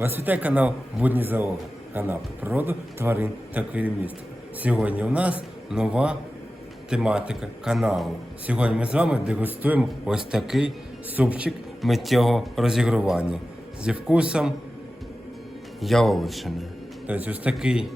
Вас вітає канал Будні Зоолога, канал про природу, тварин та керівництво. Сьогодні у нас нова тематика каналу. Сьогодні ми з вами дегустуємо ось такий супчик миттєвого розігрування зі вкусом яловичини. Тобто ось такий,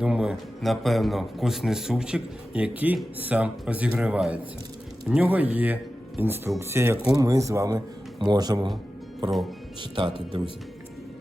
думаю, напевно, вкусний супчик, який сам розігрівається. В нього є інструкція, яку ми з вами можемо прочитати, друзі.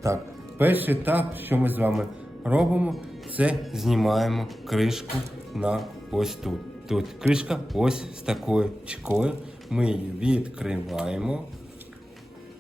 Так, перший етап, що ми з вами робимо, це знімаємо кришку на ось тут. Тут кришка ось з такою чекою. Ми її відкриваємо,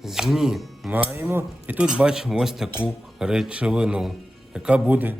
знімаємо і тут бачимо ось таку речовину, яка буде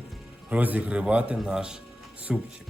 розігрівати наш супчик.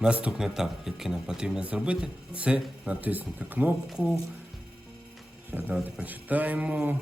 Наступний етап, який нам потрібно зробити, це натиснути кнопку. Зараз давайте почитаємо.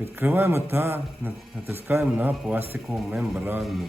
Відкриваємо та натискаємо на пластикову мембрану.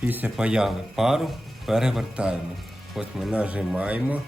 Після появи пару перевертаємо. Ось ми нажимаємо.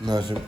Нажим...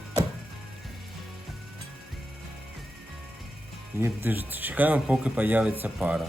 І чекаємо, поки появиться пара.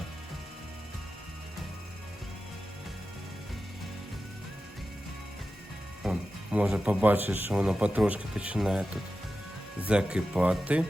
Може побачити, що воно потрошки починає тут закипати.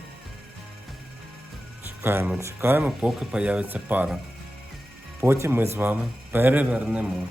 Чекаємо, чекаємо, поки появиться пара. Потім ми з вами перевернемо.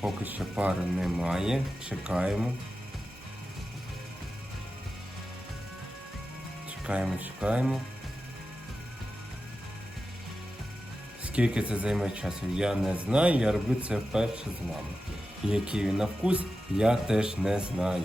Поки що пари немає. Чекаємо. Чекаємо, чекаємо. Скільки це займе часу, я не знаю. Я роблю це вперше з вами. Який він на вкус, я теж не знаю.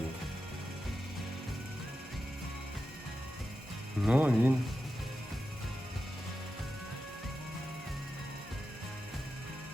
Ну він.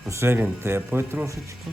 Вже він теплий трошечки.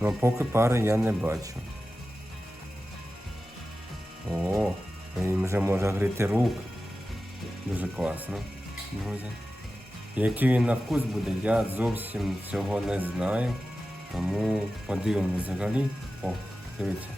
Ну поки пари я не бачу. О, він вже може гріти рук. Дуже класно, друзі. Який він на вкус буде, я зовсім цього не знаю. Тому подивимось взагалі. О, дивіться.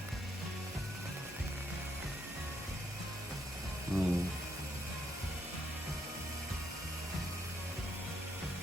Ні.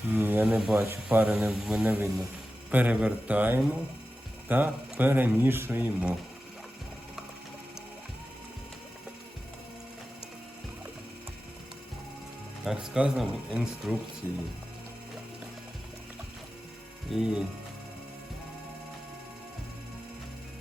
Ні, я не бачу, пари не, не видно. Перевертаємо та перемішуємо. Так сказано в інструкції. І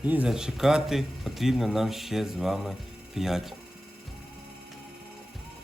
і зачекати потрібно нам ще з вами 5.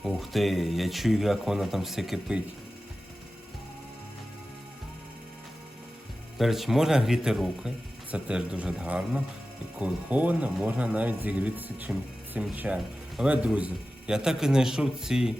Ух ти, я чую, як воно там все кипить. До можна гріти руки, це теж дуже гарно. І коли холодно, можна навіть зігрітися цим чаєм. Але, друзі, я так і знайшов ці,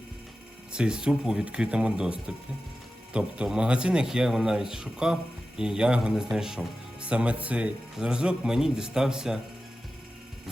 цей суп у відкритому доступі. Тобто в магазинах я його навіть шукав і я його не знайшов. Саме цей зразок мені дістався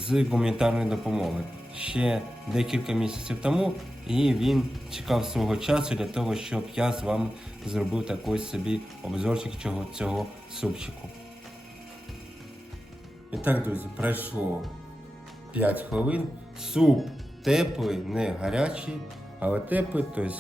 з гуманітарної допомоги ще декілька місяців тому, і він чекав свого часу для того, щоб я з вами зробив такий собі обзорчик цього, цього супчику. І так, друзі, пройшло 5 хвилин. Суп теплий, не гарячий, але теплий. Тобто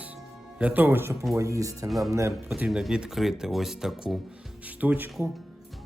для того, щоб його їсти, нам не потрібно відкрити ось таку штучку.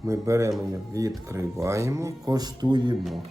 Ми беремо її, відкриваємо, коштуємо.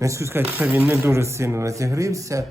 Я хочу сказати, що він не дуже сильно розігрівся,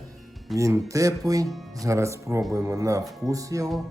він теплий. Зараз спробуємо на вкус його.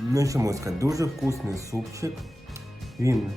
Ну що можу сказати, дуже вкусний супчик. Він,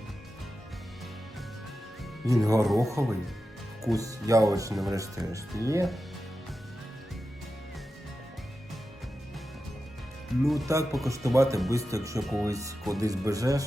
він гороховий, вкус яловичини врешті-решт є. Ну так покуштувати швидко, якщо колись кудись бежеш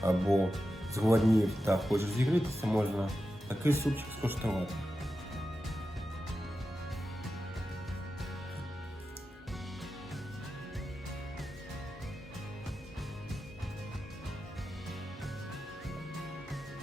або зголоднів та хочеш зігрітися, можна такий супчик скуштувати.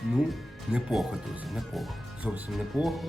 Ну, неплохо, друзі, неплохо. Зовсім неплохо.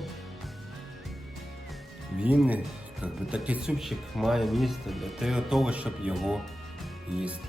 Він Якби такий супчик має місце для того, щоб його їсти.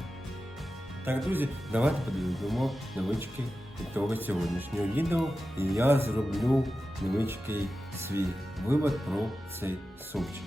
Так, друзі, давайте подивимо невеличкий ітоги сьогоднішнього відео. І я зроблю невеличкий свій вивод про цей супчик.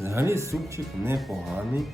Взагалі супчик непоганий,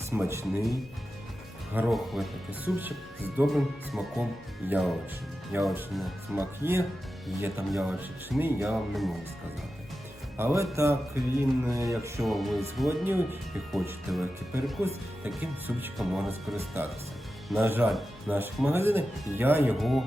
смачний, гороховий такий супчик з добрим смаком яловичини. Яловичина смак є, є там яловичини, я вам не можу сказати. Але так, він, е, якщо ви зголодніли і хочете легкий перекус, таким супчиком можна скористатися. На жаль, в наших магазинах я його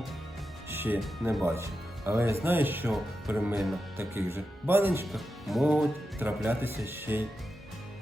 ще не бачив. Але я знаю, що примерно в таких же баночках можуть траплятися ще й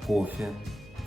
кофе.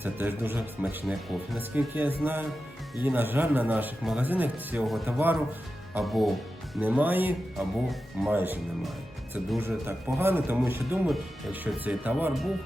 Це теж дуже смачне кофе, наскільки я знаю. І, на жаль, на наших магазинах цього товару або немає, або майже немає. Це дуже так погано, тому що думаю, якщо цей товар був,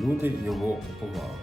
люди його купували.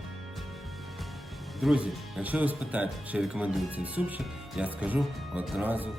Друзі, якщо ви спитаєте, чи рекомендую цей супчик, я скажу одразу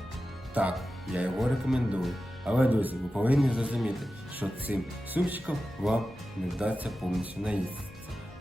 так, я його рекомендую. Але, друзі, ви повинні зрозуміти, що цим супчиком вам не вдасться повністю наїстися.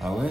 Але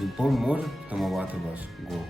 він може втамувати ваш голод.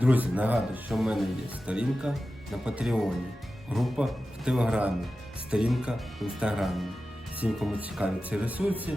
Друзі, нагадую, що в мене є сторінка на Патреоні, група в Телеграмі, сторінка в Інстаграмі. Всім, кому цікаві ці ресурси,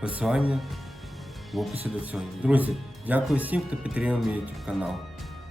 посилання в описі до цього. Друзі, дякую всім, хто підтримав мій YouTube канал.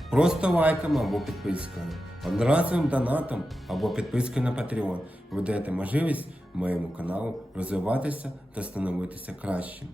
Просто лайком або підпискою, одноразовим донатом або підпискою на Patreon ви даєте можливість моєму каналу розвиватися та становитися кращим.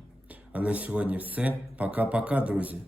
А на сьогодні все. Пока-пока, друзі!